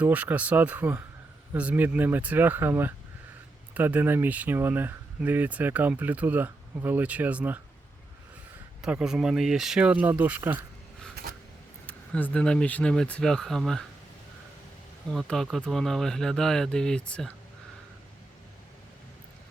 дошка садху з мідними цвяхами та динамічні вони. Дивіться, яка амплітуда величезна. Також у мене є ще одна дошка з динамічними цвяхами. Отак от вона виглядає, дивіться.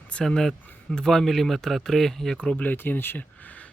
Це не 2 мм 3, як роблять інші.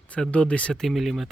Це до 10 мм.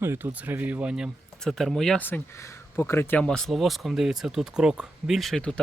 Ну і тут з гравіюванням. Це термоясень, покриття масловоском. Дивіться, тут крок більший, тут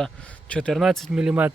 14 мм,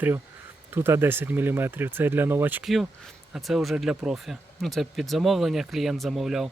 тут 10 мм. Це для новачків, а це вже для профі. Ну, це під замовлення клієнт замовляв.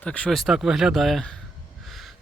Так що ось так виглядає.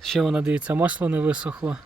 Ще вона, дивіться, масло не висохло.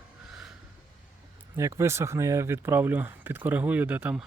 Як висохне, я відправлю, підкоригую, де там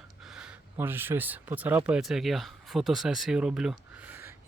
може щось поцарапається, як я фотосесію роблю.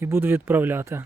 І буду відправляти.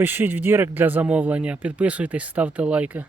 Пишіть в Дірект для замовлення, підписуйтесь, ставте лайки.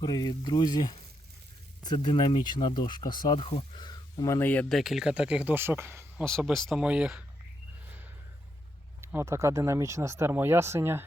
Привіт, друзі! Це динамічна дошка садху. У мене є декілька таких дошок, особисто моїх. Отака динамічна з термоясеня.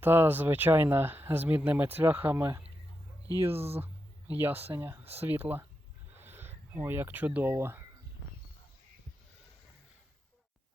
Та звичайна з мідними цвяхами із ясеня світла. О, як чудово.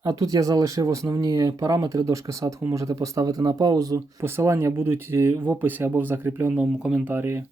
А тут я залишив основні параметри дошки садху, можете поставити на паузу. Посилання будуть е, в описі або в закріпленому коментарі.